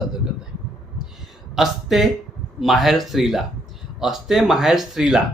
सादर करत आहे. असते माहेर स्त्रीला. असते माहेर स्त्रीला.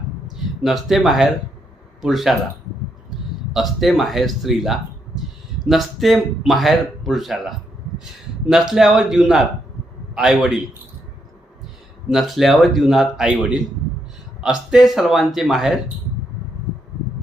नसते माहेर पुरुषाला. असते माहेर स्त्रीला. नसते माहेर पुरुषाला. नसल्यावर जीवनात आईवडील. नसल्यावर जीवनात आईवडील. असते सर्वांचे माहेर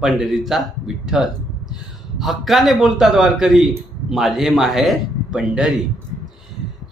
पंढरीचा विठ्ठल. हक्काने बोलतात वारकरी माझे माहेर पंढरी.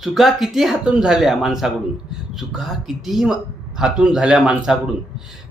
चुका किती हातून झाल्या माणसाकडून? चुका किती म- हातून झाल्या माणसाकडून?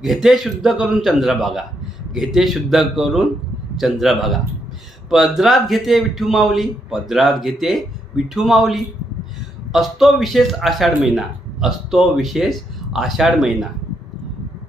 घेते शुद्ध करून चंद्रभागा. घेते शुद्ध करून चंद्रभागा. पदरात घेते विठ्ठू माऊली. पदरात घेते विठ्ठू माऊली. असतो विशेष आषाढ महिना. असतो विशेष आषाढ महिना.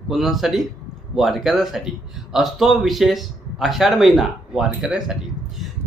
कोणासाठी? वारकऱ्यासाठी. असतो विशेष आषाढ महिना वारकऱ्यासाठी.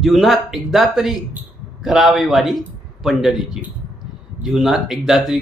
जीवनात एकदा तरी करावी वारी पंढरीची. जीवनात एकदा तरी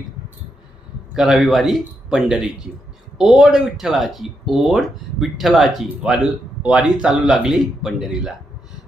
करावी वारी पंढरीची. ओढ विठ्ठलाची ओढ विठ्ठलाची. वारू वारी चालू लागली पंढरीला.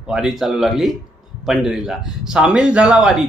वारी चालू लागली पंढरीला. सामील झाला वारीत.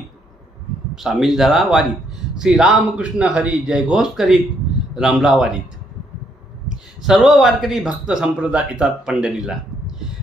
सामील झाला वारीत. श्री रामकृष्ण हरी जयघोष करीत रमला वारीत. सर्व वारकरी भक्त संप्रदाय येतात पंढरीला.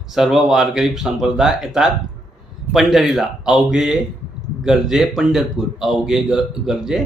सर्व वारकरी संप्रदाय येतात पंढरीला. अवघे गरजे पंढरपूर अवघे ग गरजे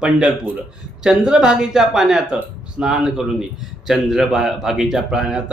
पंढरपूर. चंद्रभागेच्या पाण्यात स्नान करून चंद्रभा भागेच्या पाण्यात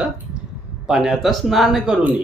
पाण्यात स्नान करून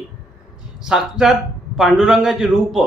साक्षात पांडुरंगाचे रूप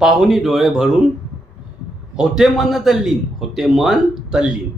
पाहुनी डोळे भरून होते मन तल्लीन होते मन तल्लीन.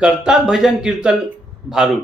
करतात भजन कीर्तन भारूड.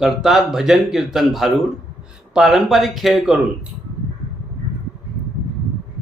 करतात भजन कीर्तन भारूड. पारंपरिक खेळ करून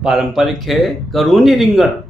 पारंपरिक खेळ करूनही रिंगण.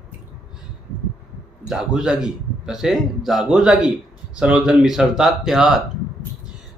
जागोजागी कसे जागोजागी सर्वजण मिसळतात त्यात.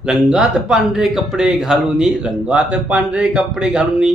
रंगात पांढरे कपडे घालूनी रंगात पांढरे कपडे घालूनी.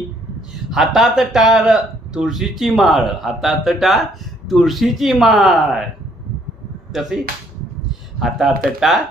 हातात टाळ तुळशीची माळ. हातात टाळ तुळशीची माळ. कसे हातात टाळ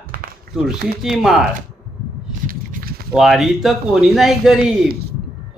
तुळशीची माळ. वारीत कोणी नाही गरीब.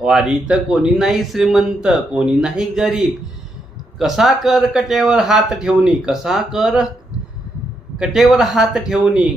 वारीत कोणी नाही श्रीमंत कोणी नाही गरीब. कसा कर कटेवर हात ठेवणी कसा कर कटेवर हात ठेवणी?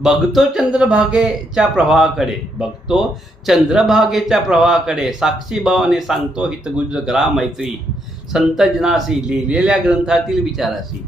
बघतो चंद्रभागेच्या प्रवाहाकडे बघतो चंद्रभागेच्या प्रवाहाकडे. साक्षी भावाने सांगतो हितगुज ग्रा मैत्री संत जनासी लिहिलेल्या ग्रंथातील विचारासी.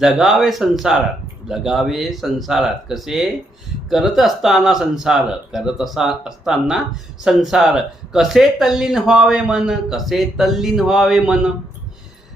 जगावे संसारात जगावे संसारात कसे? करत असताना संसार करत असा असताना संसार. कसे तल्लीन व्हावे मन? कसे तल्लीन व्हावे मन?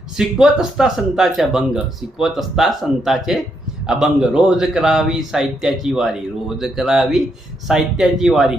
शिकवत असता संताचे अभंग शिकवत असता संताचे अभंग. रोज करावी साहित्याची वारी रोज करावी साहित्याची वारी.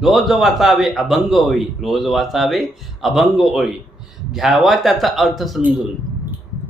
रोज वाचावे अभंग ओळी रोज वाचावे अभंग ओळी. घ्यावा त्याचा अर्थ समजून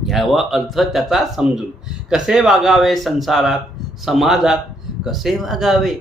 घ्यावा अर्थ त्याचा समजून. कसे वागावे संसारात समाजात? कसे वागावे?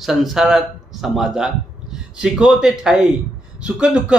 संसारात समाजात शिकवते ठाई सुखदुःख.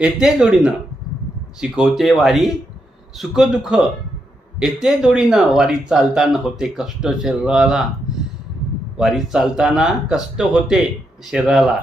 येते जोडीनं शिकवते वारी सुखदुःख. येते जोडीनं वारी चालताना होते कष्ट शरीराला. वारी चालताना कष्ट होते शरीराला.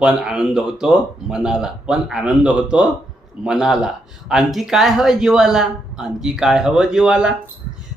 पण आनंद होतो मनाला. पण आनंद होतो मनाला. आणखी काय हवं जीवाला? आणखी काय हवं जीवाला?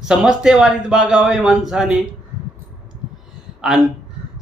समजते वारीत बागावे माणसाने. आण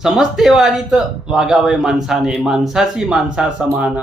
समजते वारीत वागावे माणसाने माणसाशी माणसा समान.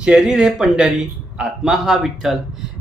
शरीर हे पंढरी आत्मा हा विठ्ठल.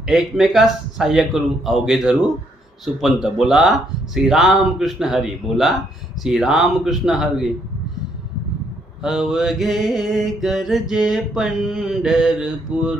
एकमेकास सहाय्य करू अवघे धरू सुपंत. बोला श्रीरामकृष्ण हरी बोला श्रीरामकृष्ण हरी. अवघे गरजे पंढरपूर.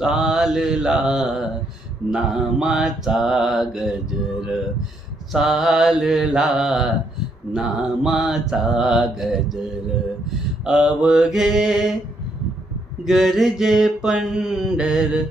चालला नामाचा गजर. चालला नामाचा गजर. अवघे गरजे पंढरपूर.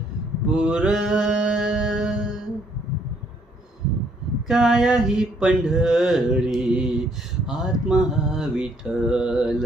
काय ही पंढरी? आत्मा विठल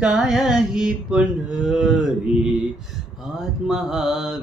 काय ही पंढरी? आत्मा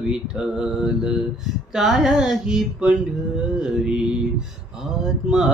विठल विठ्ठल. काय ही पंढरी? आत्मा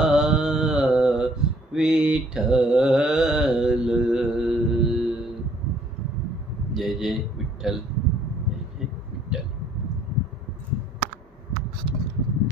विठल विठ्ठल. जय जय विठ्ठल.